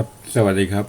ครับ สวัสดีครับ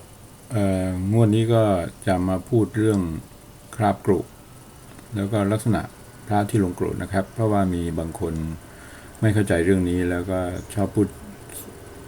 งวดนี้ก็จะมาพูดเรื่องคราบกรุแล้วก็ลักษณะพระที่ลงกรุนะครับ เพราะว่ามีบางคนไม่เข้าใจเรื่องนี้แล้วก็ชอบพูด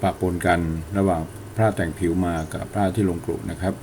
ปะปนกันระหว่างพระแต่งผิวมากับพระที่ลงกรุนะครับ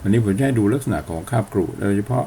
วันนี้ผมจะให้ดูลักษณะของคราบกรุโดยเฉพาะ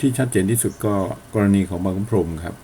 ที่ชัดเจนที่สุดก็กรณีของบางขุนพรมครับ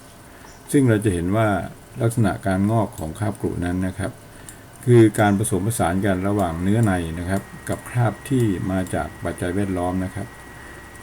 ซึ่งเราจะเห็นว่าลักษณะการงอกของคราบกรุนั้นนะครับ คือการผสมผสานกันระหว่างเนื้อในนะครับ กับคราบที่มาจากปัจจัยแวดล้อมนะครับ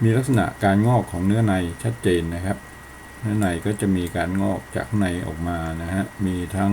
มีลักษณะการงอกของเนื้อในชัดเจนนะครับ เนื้อในก็จะมีการงอกจากในออกมานะฮะมีทั้ง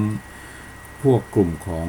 พวกกลุ่มของ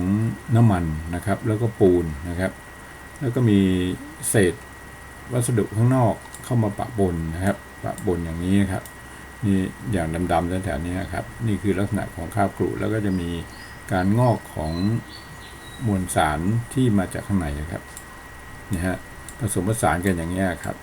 น้ำมันนะครับ แล้วก็ปูนนะครับ แล้วก็มีเศษวัสดุข้างนอกเข้ามาปะปนนะครับ ปะปนอย่างนี้นะครับนี่อย่างดำๆแถวๆนี้นครับ นี่คือลักษณะของคราบกรุแล้วก็จะมี การงอกของมวลสารที่มาจากข้างในครับนี่ฮะผสมผสานกันอย่างนี้ครับ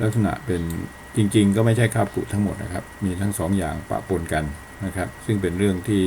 ลักษณะเป็นจริง ๆ ก็ไม่ใช่คาบกุทั้งหมดนะครับ มีทั้งสองอย่างปะปนกันนะครับ ซึ่งเป็นเรื่องที่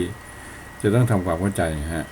จะต้องทำความเข้าใจนะฮะ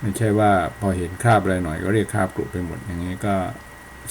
ไม่ใช่ว่าพอเห็นคาบอะไรหน่อยก็เรียกคาบกรุไปหมดอย่างนี้ก็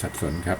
สับสนครับ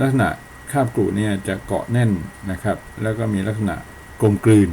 ลักษณะคาบกรุเนี่ยจะเกาะแน่นนะครับ แล้วก็มีลักษณะกลมกลืน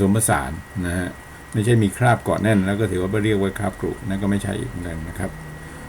สมผสานนะฮะไม่ใช่มีคราบเกาะแน่น แล้วก็ถือว่าเรียกว่าคราบกรุนั่นก็ไม่ใช่อีกเหมือนกันนะครับ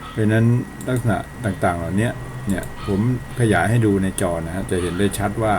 เพราะนั้นลักษณะต่างๆ เหล่านี้เนี่ยผมขยายให้ดูในจอนะฮะจะเห็นได้ชัดว่า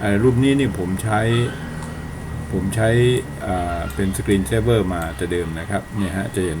เอ่อรูปนี้นี่ผมใช้ผมใช้อ่าเป็นสกรีนเซเวอร์มาแต่เดิมนะครับเนี่ยฮะจะเห็น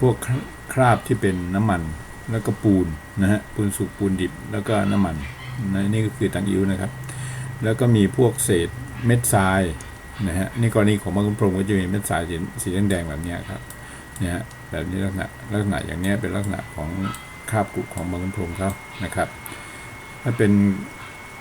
พวกครคราบที่เป็นน้ำมันแล้วก็ปูนนะฮะปูนสุกปูนดิบแล้วก็น้ำมันนะนี่ก็คือตังอิ้วนะครับ แล้วก็มีพวกเศษเม็ดทราย นะฮะนี่กรณีของบางคุพรหมก็จะมีเม็ดทรายสีสีแดงๆแบบนี้ครับเนี่ยฮะแบบนี้ลักษณะลักษณะอย่างนี้เป็นลักษณะของคาบกุของบางคุพรหมเขานะครับ ถ้าเป็น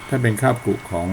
ถ้าเป็นคาบกุของ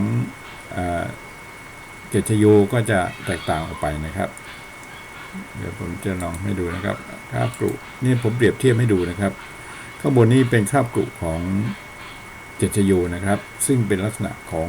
เกจโยก็จะแตกต่างออกไปนะครับ เดี๋ยวผมจะลองให้ดูนะครับคาบกุนี่ผมเปรียบเทียบให้ดูนะครับข้างบนนี้เป็นคาบกุของเจจโยนะครับ ซึ่งเป็นลักษณะของ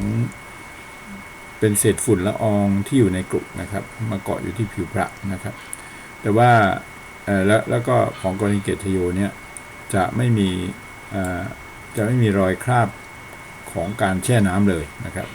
เป็นเศษฝุ่นละอองที่อยู่ในกรุนะครับ มาเกาะอยู่ที่ผิวพระนะครับ แต่ว่าแล้วแล้วก็ของกรณีเกจโยเนี่ยจะไม่มีจะไม่มีรอยคราบของการแช่น้ำเลยนะครับ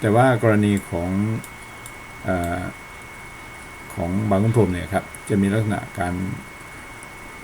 แต่ว่ากรณีของอของบางขุนพรมเนี่ยครับจะมีลักษณะการ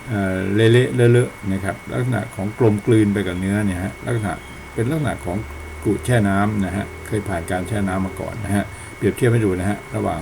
เอ่อเละๆเลอะๆนะครับ ลักษณะของกลมกลืนไปกับเนื้อเนี่ยฮะลักษณะเป็นลักษณะของ กุแช่น้ำนะฮะเคยผ่านการแช่น้ำมาก่อนนะฮะเปรียบเทียบให้ดูนะฮะระหว่าง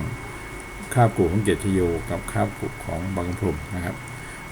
คาบกุของเกตโยกับคาบกุของบางพรมนะครับ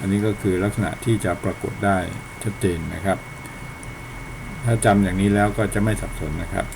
อันนี้ก็คือลักษณะที่จะปรากฏได้ชัดเจนนะครับ ถ้าจำอย่างนี้แล้วก็จะไม่สับสนนะครับ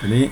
อันนี้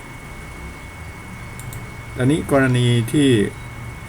ตอนนี้กรณีที่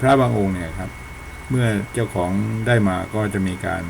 พระบางองค์เนี่ยครับ เมื่อเจ้าของได้มาก็จะมีการ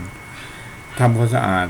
ทำความสะอาด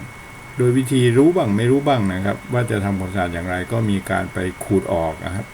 โดยวิธีรู้บ้างไม่รู้บ้างนะครับ ว่าจะทำความสะอาดอย่างไรก็มีการไปขูดออกนะครับ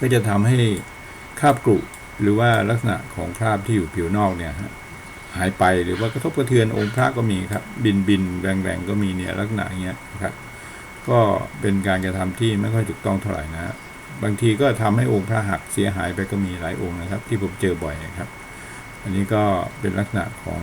ก็จะทำให้คราบกรุหรือว่าลักษณะของคราบที่อยู่ผิวนอกเนี่ยฮะหายไปหรือว่ากระทบกระเทือนองค์พระก็มีครับ บินบินแรงแรงก็มีเนี่ยลักษณะอย่างเงี้ยนะครับ ก็เป็นการกระทำที่ไม่ค่อยถูกต้องเท่าไหร่นะ บางทีก็ทำให้องค์พระหักเสียหายไปก็มีหลายองค์นะครับ ที่ผมเจอบ่อยนะครับ อันนี้ก็เป็นลักษณะของ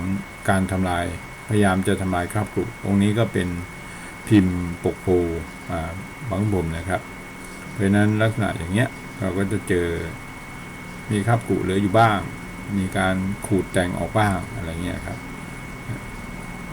การทำลาย พยายามจะทำลายคราบกรุองค์นี้ก็เป็นพิมพ์ปกโพบางบมนะครับ เพราะนั้นลักษณะอย่างเงี้ยเราก็จะเจอมีคราบกุเหลืออยู่บ้าง มีการขูดแต่งออกบ้างอะไรเงี้ยครับ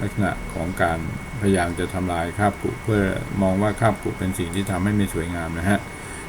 ลักษณะของการพยายามจะทำลายคราบกุเพื่อมองว่าคราบกุเป็นสิ่งที่ทำให้ไม่สวยงามนะฮะ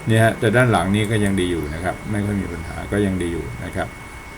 เนี่ยฮะแต่ด้านหลังนี้ก็ยังดีอยู่นะครับ ไม่ค่อยมีปัญหาก็ยังดีอยู่นะครับ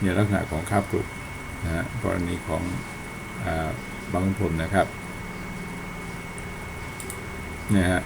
เนี่ยลักษณะของคราบกุนะฮะกรณีของอ บางขุนพรหมนะครับเนี่ยฮะ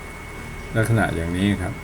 ลักษณะอย่างนี้ครับ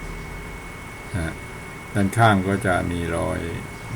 ฮะด้านข้างก็จะมีรอย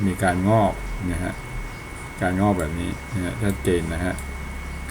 มีการงอกนะฮะการงอกแบบนี้เนี่ยชัดเจนนะฮะ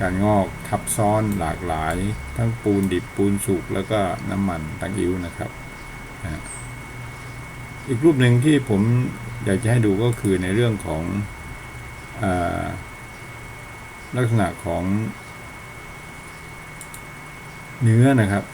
การงอกทับซ้อนหลากหลาย ทั้งปูนดิบปูนสุกแล้วก็น้ำมันตังอิ้วนะครับนะอีกรูปหนึ่งที่ผมอยากจะให้ดูก็คือในเรื่องของอลักษณะของ เนื้อนะครับ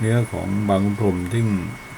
เนื้อของบางขุนพรหมซึ่ง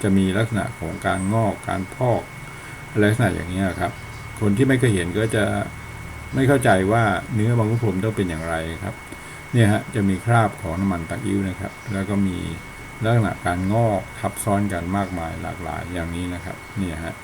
จะมีลักษณะของการงอกการพอกลักษณะอย่างนี้ครับ คนที่ไม่เคยเห็นก็จะไม่เข้าใจว่าเนื้อบางขุนพรมต้องเป็นอย่างไรครับ เนี่ยฮะจะมีคราบของน้ำมันตะอิ้วนะครับ แล้วก็มีลักษณะการงอกทับซ้อนกันมากมายหลากหลายอย่างนี้นะครับเนี่ยฮะ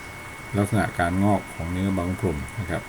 ลักษณะการงอกของเนื้อบางขุนพรมนะครับ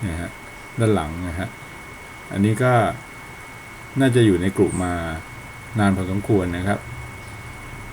เนี่ยฮะด้านหลังนะฮะอันนี้ก็ น่าจะอยู่ในกลุ่มมานานพอสมควรนะครับ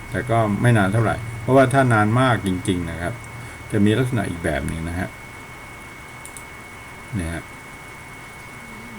แต่ก็ไม่นานเท่าไหร่ เพราะว่าถ้านานมากจริง ๆ นะครับ จะมีลักษณะอีกแบบหนึ่งนะฮะเนี่ยฮะ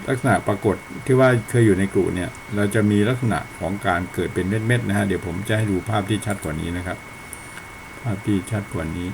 ลักษณะปรากฏที่ว่าเคยอยู่ในกลุ่มเนี่ย เราจะมีลักษณะของการเกิดเป็นเม็ดๆนะฮะเดี๋ยวผมจะให้ดูภาพที่ชัดกว่านี้นะครับ ภาพที่ชัดกว่านี้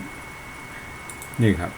นี่ครับ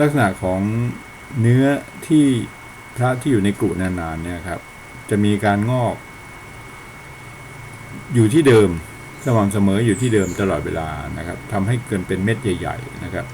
ลักษณะของเนื้อที่ พระที่อยู่ในกลุ่มนานๆเนี่ยครับ จะมีการงอก อยู่ที่เดิมสม่ำเสมออยู่ที่เดิมตลอดเวลานะครับทำให้เกินเป็นเม็ดใหญ่ ๆ นะครับ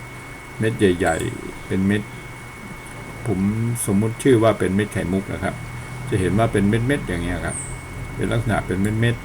เม็ดใหญ่ ๆ เป็นเม็ด ผมสมมุติชื่อว่าเป็นเม็ดไข่มุกนะครับ จะเห็นว่าเป็นเม็ดๆอย่างเงี้ยครับ เป็นลักษณะเป็นเม็ด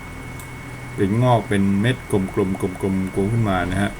ๆเป็นงอกเป็นเม็ดกลมๆกลมๆกลมๆขึ้นมานะฮะ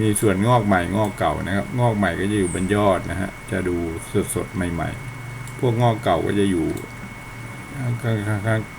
มีส่วนงอกใหม่งอกเก่านะครับ งอกใหม่ก็จะอยู่บนยอดนะฮะจะดูสดๆใหม่ ๆ พวกงอกเก่าก็จะอยู่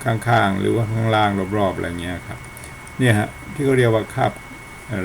ข้างๆหรือว่าข้างล่างรอบๆอะไรเงี้ยครับ เนี่ยฮะที่เขาเรียกว่าคาบ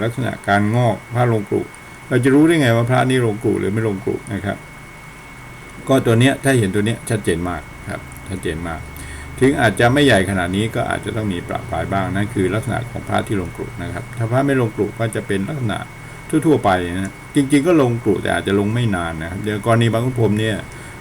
ลักษณะการงอกพระลงกรุเราจะรู้ได้ไงว่าพระนี่ลงกรุหรือไม่ลงกรุนะครับ ก็ตัวเนี้ยถ้าเห็นตัวเนี้ยชัดเจนมากครับชัดเจนมาก ถึงอาจจะไม่ใหญ่ขนาดนี้ก็อาจจะต้องมีปรับปลายบ้างนั่นคือลักษณะของพระที่ลงกรุนะครับ ถ้าพระไม่ลงกรุก็จะเป็นลักษณะทั่วๆไปนะจริง ๆ ก็ลงกรุแต่อาจจะลงไม่นานนะครับเดี๋ยวกรณีบางขุนพรมเนี่ย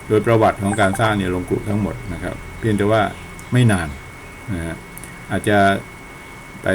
โดยประวัติของการสร้างเนี่ยลงกรุทั้งหมดนะครับ เพียงแต่ว่าไม่นานนะฮะอาจจะไป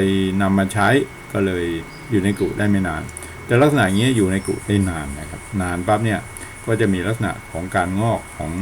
นำมาใช้ก็เลยอยู่ในกลุ่ได้ไม่นาน แต่ลักษณะอย่างนี้อยู่ในกลุ่ได้นานนะครับ นานปั๊บเนี่ยก็จะมีลักษณะของการงอกของ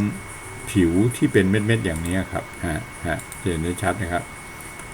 ผิวที่เป็นเม็ดๆอย่างนี้ครับฮะฮะเห็นได้ชัดนะครับ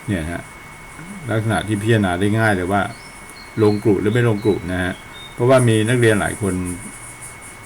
เนี่ยฮะลักษณะที่พิจารณาได้ง่ายเลยว่า ลงกลุ่หรือไม่ลงกลุ่นะฮะเพราะว่ามีนักเรียนหลายคน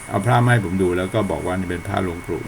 เอาผ้ามาให้ผมดูแล้วก็บอกว่านี่เป็นผ้าลงกลุ่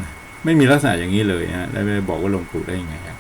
ไม่มีลักษณะอย่างนี้เลยฮะแล้วไปบอกว่าลงกลุ่ได้ยังไงครับ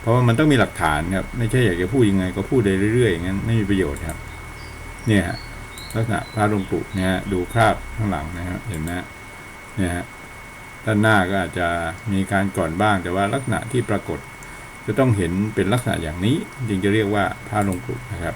เพราะว่ามันต้องมีหลักฐานครับ ไม่ใช่อยากจะพูดยังไง ก็พูดได้เรื่อยๆอย่างนั้นไม่มีประโยชน์ครับ เนี่ยฮะลักษณะพระลงปลุกเนี่ยฮะดูคราบข้างหลังนะครับเห็นไหมฮะเนี่ยฮะด้านหน้าก็อาจจะมีการก่อนบ้างแต่ว่าลักษณะที่ปรากฏ จะต้องเห็นเป็นลักษณะอย่างนี้จึงจะเรียกว่าพระลงปลุนะครับ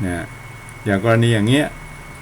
เนี่ยฮะอย่างกรณีอย่างเงี้ย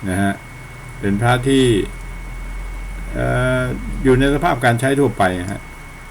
นะฮะเป็นพระที่ อยู่ในสภาพการใช้ทั่วไปฮะ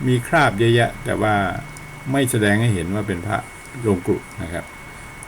มีคราบเยอะแยะ แต่ว่าไม่แสดงให้เห็นว่าเป็นพระลงกรุนะครับ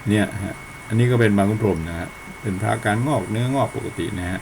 เนี่ยฮะอันนี้ก็เป็นบางขุนพรมนะฮะเป็นพระการงอกเนื้องอกปกตินะฮะ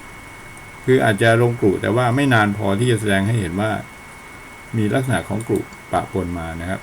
คืออาจจะลงกรุแต่ว่าไม่นานพอที่จะแสดงให้เห็นว่า มีลักษณะของกรุปะปนมานะครับ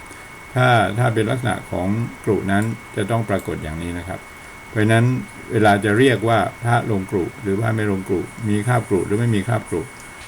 ถ้าถ้าเป็นลักษณะของกรุนั้นจะต้องปรากฏอย่างนี้นะครับ เพราะฉะนั้นเวลาจะเรียกว่าพระลงกรุหรือพระไม่ลงกรุมีคราบกรุหรือไม่มีคราบกรุ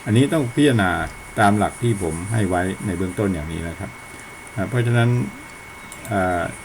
อันนี้ต้องพิจารณาตามหลักที่ผมให้ไว้ในเบื้องต้นอย่างนี้นะครับ เพราะฉะนั้น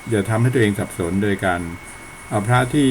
อย่าทำให้ตัวเองสับสนโดยการเอาพระที่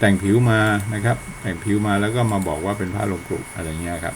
แต่งผิวมานะครับ แต่งผิวมาแล้วก็มาบอกว่าเป็นพระลงกรุอะไรเงี้ยครับ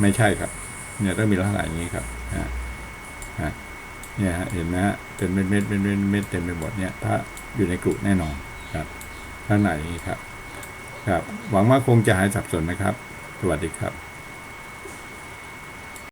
ไม่ใช่ครับ เนี่ยต้องมีลักษณะอย่างนี้ครับเนี่ยฮะเห็นไหมฮะเป็นเม็ดเม็ดเป็นเม็ดเม็ดเต็มไปหมดเนี่ยพระอยู่ในกรุแน่นอนครับข้างในครับ ครับ หวังว่าคงจะหายสับสนนะครับ สวัสดีครับ